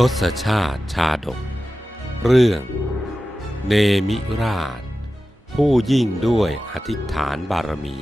ทศชาติชาดก เรื่อง เนมิราช ผู้ยิ่งด้วยอธิษฐานบารมี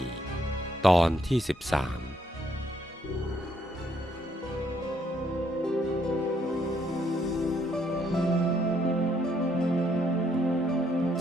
ตอนที่ 13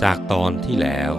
จากตอนที่แล้ว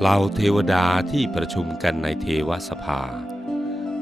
เหล่าเทวดาที่ประชุมกันในเทวสภา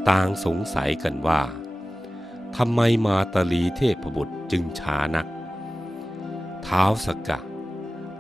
ต่างสงสัยกันว่า ทำไมมาตาลีเทพบุตรจึงช้านักเท้าสกะ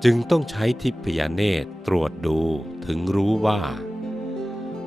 จึงต้องใช้ทิพยเนตรตรวจดูถึงรู้ว่า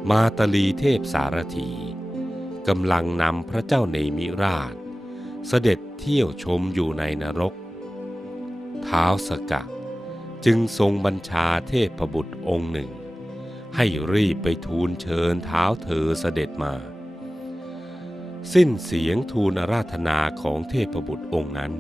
มาตาลีเทพสารถีกำลังนำพระเจ้าเนมิราช เสด็จเที่ยวชมอยู่ในนรกเท้าสกะจึงทรงบัญชาเทพบุตรองค์หนึ่ง ให้รีบไปทูลเชิญเท้าเธอเสด็จมา สิ้นเสียงทูลอาราธนาของเทพบุตรองค์นั้น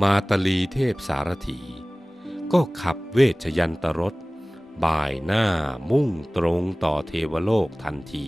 มาตลีเทพสารถี ก็ขับเวชยันตรถ บ่ายหน้ามุ่งตรงต่อเทวโลกทันที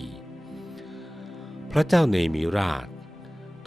พระเจ้าเนมิราช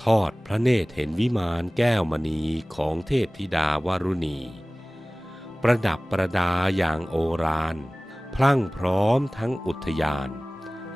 ทอดพระเนตรเห็นวิมานแก้วมณีของเทพธิดาวารุณี ประดับประดาอย่างโอรานพลั่งพร้อมทั้งอุทยาน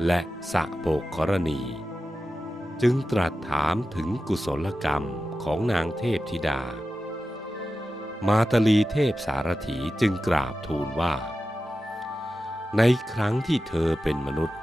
และสะโปกกรณี จึงตรัสถามถึงกุศลกรรมของนางเทพธิดา มาตลีเทพสารถีจึงกราบทูลว่า ในครั้งที่เธอเป็นมนุษย์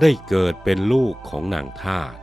ได้เกิดเป็นลูกของนางทาส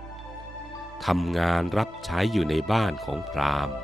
ทำงานรับใช้อยู่ในบ้านของพราหมณ์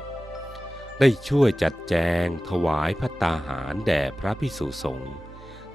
ได้ช่วยจัดแจงถวายพัตตาหารแด่พระพิสุสงฆ์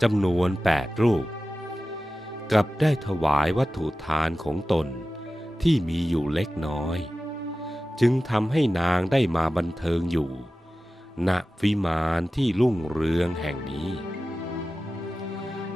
จำนวนแปดรูป กับได้ถวายวัตถุทานของตน ที่มีอยู่เล็กน้อย จึงทำให้นางได้มาบันเทิงอยู่ณวิมานที่รุ่งเรืองแห่งนี้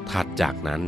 ถัดจากนั้น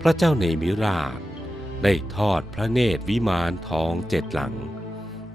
พระเจ้าเนมิราชได้ทอดพระเนตรวิมานทองเจ็ดหลัง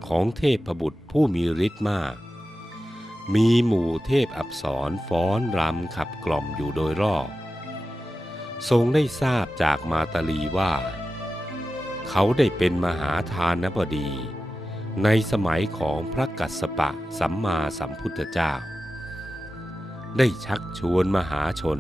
ของเทพบุตรผู้มีฤทธิ์มาก มีหมู่เทพอับสรฟ้อนรำขับกล่อมอยู่โดยรอบ ทรงได้ทราบจากมาตาลีว่า เขาได้เป็นมหาทานบดี ในสมัยของพระกัสสปะสัมมาสัมพุทธเจ้า ได้ชักชวนมหาชน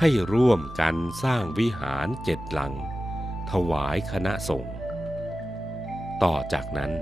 ให้ร่วมกันสร้างวิหารเจ็ดหลัง ถวายคณะสงฆ์ต่อจากนั้น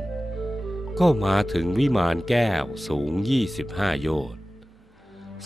ก็มาถึงวิมานแก้วสูง 25 โยชน์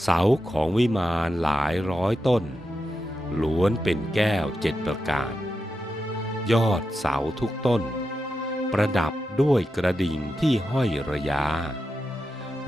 เสาของวิมานหลายร้อยต้น ล้วนเป็นแก้วเจ็ดประการ ยอดเสาทุกต้น ประดับด้วยกระดิ่งที่ห้อยระยา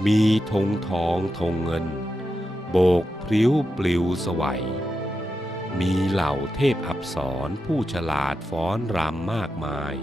มีธงทองธงเงิน โบกพริ้วปลิวสวัย มีเหล่าเทพอับสรผู้ฉลาดฟ้อนรำมากมาย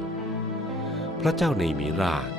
พระเจ้าในมิราช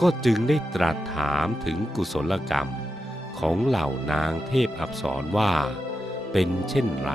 ก็จึงได้ตรัสถามถึงกุศลกรรมของเหล่านางเทพอับสรว่าเป็นเช่นไร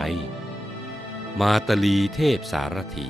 มาตลีเทพสารถี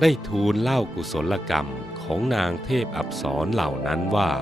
ได้ทูลเล่ากุศลกรรมของนางเทพอับสรเหล่านั้นว่า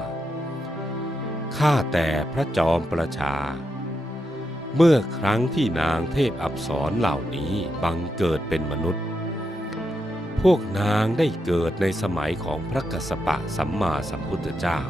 ข้าแต่พระจอมประชา เมื่อครั้งที่นางเทพอับสรเหล่านี้บังเกิดเป็นมนุษย์ พวกนางได้เกิดในสมัยของพระกสสปะสัมมาสัมพุทธเจ้า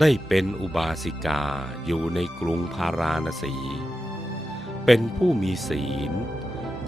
ได้เป็นอุบาสิกาอยู่ในกรุงพาราณสี เป็นผู้มีศีล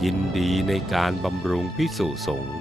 ยินดีในการบำรุงพิสุสงฆ์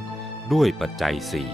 ด้วยปัจจัยสี่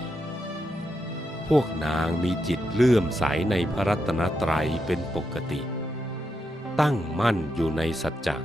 พวกนางมีจิตเลื่อมใสในพระรัตนตรัยเป็นปกติ ตั้งมั่นอยู่ในสัจจะ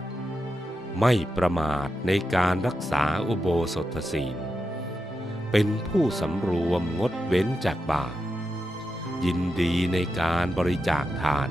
ไม่ประมาทในการรักษาอุโบสถศีล เป็นผู้สำรวมงดเว้นจากบาป ยินดีในการบริจาคทาน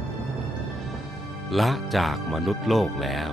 ละจากมนุษย์โลกแล้ว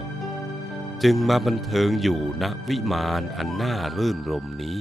จึงมาบันเทิงอยู่ณวิมานอันน่ารื่นรมนี้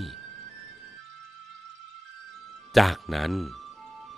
จากนั้น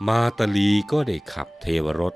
มาตาลีก็ได้ขับเทวรถ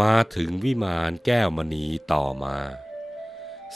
มาถึงวิมานแก้วมณีต่อมา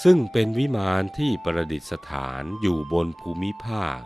ซึ่งเป็นวิมานที่ประดิษฐานอยู่บนภูมิภาค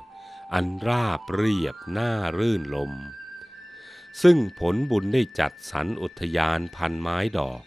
อันราบเรียบน่ารื่นลม ซึ่งผลบุญได้จัดสรรอุทยานพันไม้ดอก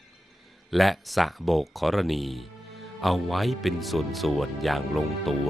และสะโบกขรณี เอาไว้เป็นส่วนๆอย่างลงตัว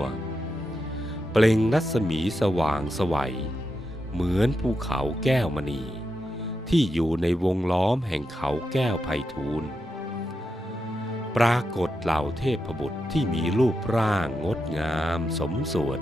เปล่งรัศมีสว่างสวัย เหมือนภูเขาแก้วมณี ที่อยู่ในวงล้อมแห่งเขาแก้วไพฑูรย์ปรากฏเหล่าเทพบุตรที่มีรูปร่างงดงามสมส่วน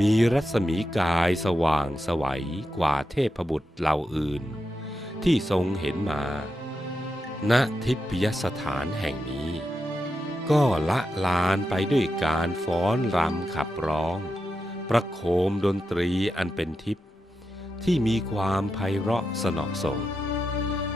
มีรัศมีกายสว่างสวัยกว่าเทพบุตรเหล่าอื่น ที่ทรงเห็นมา ณทิพยสถานแห่งนี้ ก็ละลานไปด้วยการฟ้อนรำขับร้อง ประโคมดนตรีอันเป็นทิพย์ที่มีความไพเราะสนอส่ง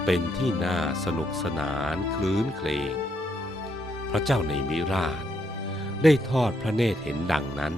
เป็นที่น่าสนุกสนานคลื้นเคลง พระเจ้าในมิราช ได้ทอดพระเนตรเห็นดังนั้น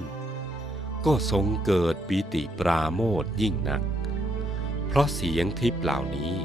ก็ทรงเกิดปีติปราโมทยิ่งนัก เพราะเสียงทิพย์เหล่านี้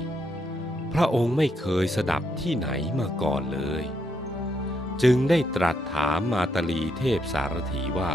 พระองค์ไม่เคยสดับที่ไหนมาก่อนเลย จึงได้ตรัสถามมาตลีเทพสารถีว่า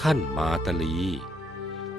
ท่านมาตลี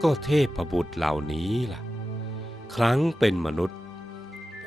ก็เทพบุตรเหล่านี้ล่ะ ครั้งเป็นมนุษย์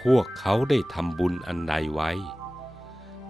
พวกเขาได้ทำบุญอันใดไว้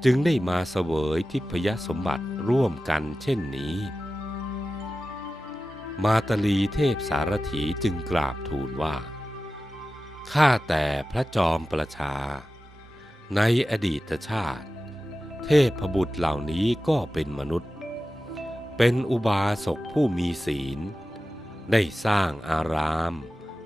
จึงได้มาเสวยทิพยสมบัติร่วมกันเช่นนี้ มาตลีเทพสารถีจึงกราบทูลว่า ข้าแต่พระจอมประชา ในอดีตชาติ เทพบุตรเหล่านี้ก็เป็นมนุษย์ เป็นอุบาสกผู้มีศีล ได้สร้างอาราม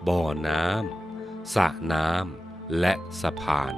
บ่อน้ำสระน้ำและสะพาน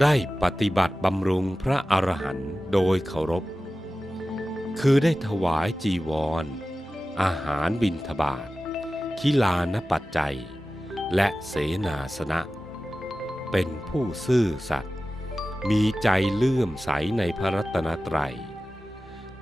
ได้ปฏิบัติบำรุงพระอรหันต์โดยเคารพ คือได้ถวายจีวรอาหารบิณฑบาตคิลานปัจจัย และเสนาสนะ เป็นผู้ซื่อสัตย์ มีใจเลื่อมใสในพระรัตนตรัย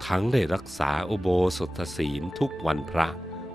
ทั้งได้รักษาอุโบสถศีลทุกวันพระ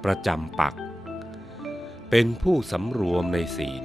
ประจำปัก เป็นผู้สำรวมในศีล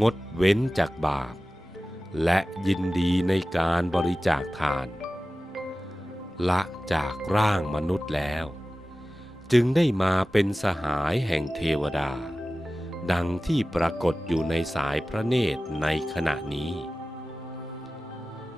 งดเว้นจากบาป และยินดีในการบริจาคทาน ละจากร่างมนุษย์แล้ว จึงได้มาเป็นสหายแห่งเทวดา ดังที่ปรากฏอยู่ในสายพระเนตรในขณะนี้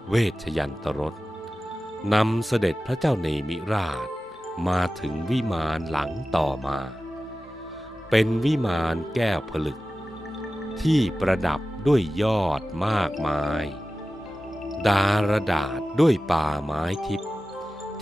เวชยันตรสนำเสด็จพระเจ้าเนมิราชมาถึงวิมานหลังต่อมา เป็นวิมานแก้วผลึก ที่ประดับด้วยยอดมากมาย ดารดาษด้วยป่าไม้ทิพย์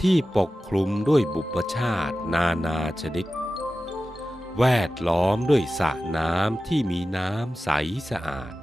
ที่ปกคลุมด้วยบุปชาตินานาชนิด แวดล้อมด้วยสระน้ำที่มีน้ำใสสะอาด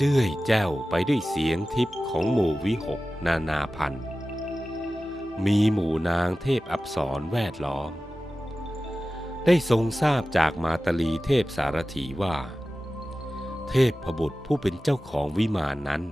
เจ้ยแจ้วไปด้วยเสียงทิพย์ของหมู่วิหกนานาพันธ์มีหมู่นางเทพอับสรแวดล้อม ได้ทรงทราบจากมาตลีเทพสารถีว่า เทพพบุตรผู้เป็นเจ้าของวิมานนั้น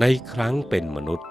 ในครั้งเป็นมนุษย์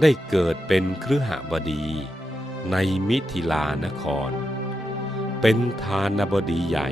ได้เกิดเป็นครหบดี ในมิถิลานคร เป็นทานบดีใหญ่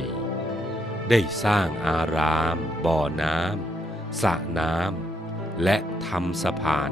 ได้สร้างอาราม บ่อน้ำสระน้ำและทำสะพาน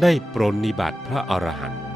ได้ปรนนิบัติพระอรหันต์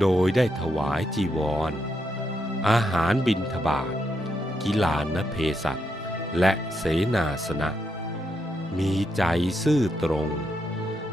โดยได้ถวายจีวรอาหารบิณฑบาตกิลานเพสัตและเสนาสนะ มีใจซื่อตรง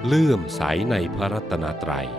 เลื่อมใสในพระรัตนตรัย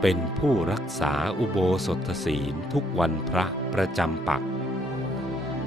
เป็นผู้รักษาอุโบสถศีลทุกวันพระประจำปัก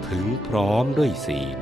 ถึงพร้อมด้วยศีล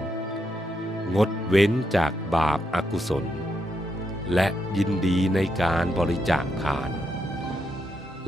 งดเว้นจากบาปอากุศล และยินดีในการบริจาคทาน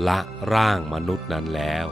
ละร่างมนุษย์นั้นแล้ว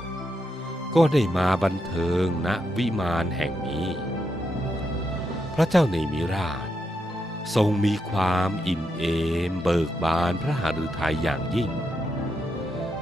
ก็ได้มาบันเทิงณวิมานแห่งนี้ พระเจ้าในมิราช ทรงมีความอิ่มเอมเบิกบานพระหฤทัยอย่างยิ่ง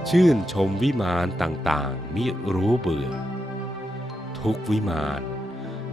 ชื่นชมวิมานต่างๆมิรู้เบื่อ ทุกวิมาน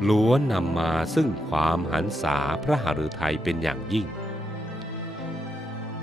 ล้วนนำมาซึ่งความหันษาพระหฤทัยเป็นอย่างยิ่ง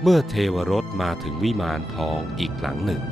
เมื่อเทวรถมาถึงวิมานทองอีกหลังหนึ่ง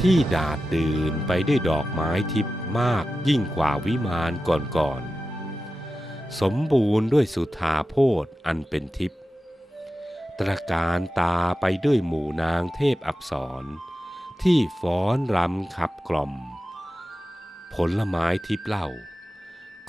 ที่ดาดดื่นไปด้วยดอกไม้ทิพย์มากยิ่งกว่าวิมานก่อนๆสมบูรณ์ด้วยสุธาโพธอันเป็นทิพย์ตระการตาไปด้วยหมู่นางเทพอับสรที่ฟ้อนรำขับกล่อม ผลไม้ทิพเล่า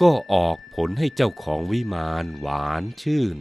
ก็ออกผลให้เจ้าของวิมานหวานชื่น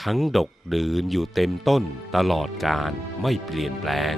ทั้งดกดื่นอยู่เต็มต้นตลอดการไม่เปลี่ยนแปลง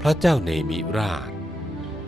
พระเจ้าเนมิราช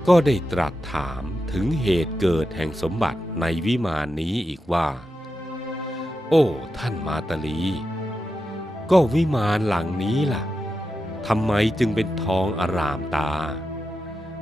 ก็ได้ตรัสถามถึงเหตุเกิดแห่งสมบัติในวิมานนี้อีกว่า โอ้ท่านมาตาลี ก็วิมานหลังนี้ล่ะทำไมจึงเป็นทองอารามตา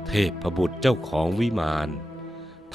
เทพบุตรเจ้าของวิมาน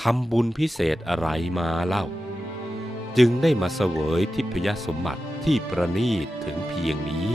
ทำบุญพิเศษอะไรมาเล่า จึงได้มาเสวยทิพยสมบัติที่ประณีตถึงเพียงนี้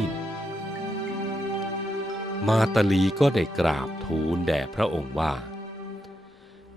มาตาลีก็ได้กราบทูลแด่พระองค์ว่า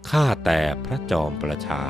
ข้าแต่พระจอมประชา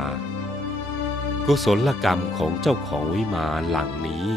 กุศลกรรมของเจ้าของวิมานหลังนี้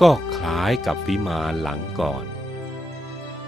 ก็คล้ายกับวิมานหลังก่อน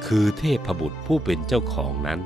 คือเทพบุตรผู้เป็นเจ้าของนั้น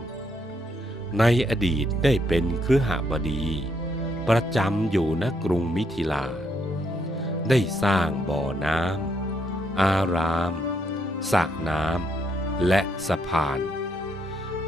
ในอดีตได้เป็นเครือหบดี ประจำอยู่ณกรุงมิถิลา ได้สร้างบ่อน้ำอารามสระน้ำและสะพาน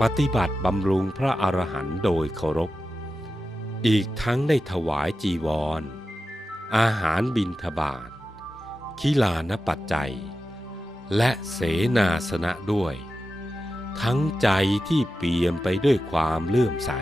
ปฏิบัติบำรุงพระอรหันต์โดยเคารพ อีกทั้งได้ถวายจีวรอาหารบิณฑบาตคิลานปัจจัย และเสนาสนะด้วย ทั้งใจที่เปี่ยมไปด้วยความเลื่อมใส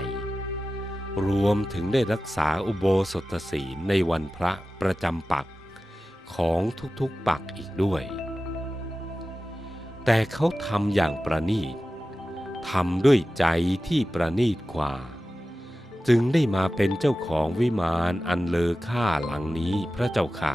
รวมถึงได้รักษาอุโบสถศีลในวันพระประจำปักของทุกๆปักอีกด้วย แต่เขาทำอย่างประณีตทำด้วยใจที่ประณีตกว่า จึงได้มาเป็นเจ้าของวิมานอันเลอค่าหลังนี้พระเจ้าค่ะ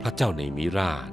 พระเจ้าในมิราช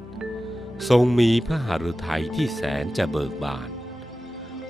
ทรงมีพระหฤทัยที่แสนจะเบิกบาน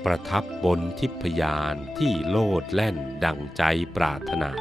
ประทับบนทิพยานที่โลดแล่นดังใจปรารถนา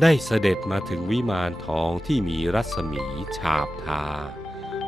ได้เสด็จมาถึงวิมานทองที่มีรัศมีฉาบทา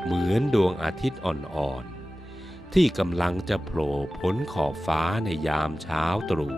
เหมือนดวงอาทิตย์อ่อนๆ ที่กำลังจะโผล่พ้นขอบฟ้าในยามเช้าตรู่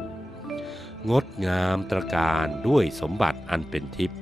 งดงามตระการด้วยสมบัติอันเป็นทิพย์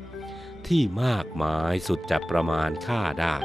ที่มากมายสุดจะประมาณค่าได้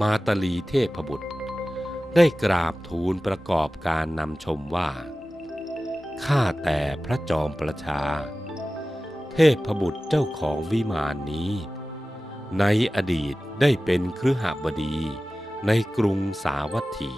มาตลีเทพบุตร ได้กราบทูลประกอบการนำชมว่า ข้าแต่พระจอมประชา เทพบุตรเจ้าของวิมานนี้ ในอดีตได้เป็นครือหบดีในกรุงสาวัตถี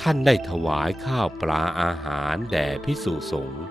ท่านได้ถวายข้าวปลาอาหารแด่พิสุสงฆ์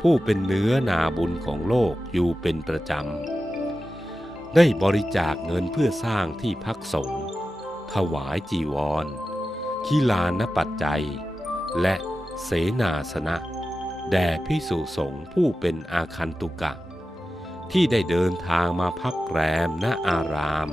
ผู้เป็นเนื้อนาบุญของโลกอยู่เป็นประจำ ได้บริจาคเงินเพื่อสร้างที่พักสงฆ์ถวายจีวรขีลานปัจจัย และเสนาสนะ แด่พิสุสงฆ์ผู้เป็นอาคันตุกะ ที่ได้เดินทางมาพักแรมณอาราม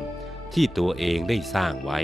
ที่ตัวเองได้สร้างไว้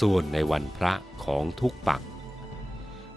ส่วนในวันพระของทุกปัก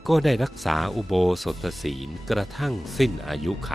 ก็ได้รักษาอุโบสถศีลกระทั่งสิ้นอายุไข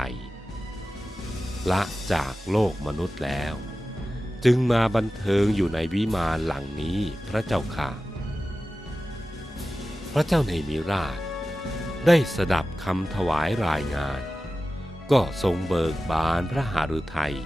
ละจากโลกมนุษย์แล้ว จึงมาบันเทิงอยู่ในวิมานหลังนี้พระเจ้าค่ะ พระเจ้าในมิราช ได้สดับคำถวายรายงาน ก็ทรงเบิกบานพระหฤทัย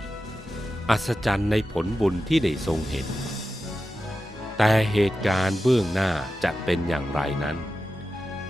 อัศจรรย์ในผลบุญที่ได้ทรงเห็น แต่เหตุการณ์เบื้องหน้าจะเป็นอย่างไรนั้น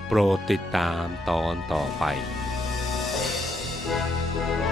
โปรดติดตามตอนต่อไป Thank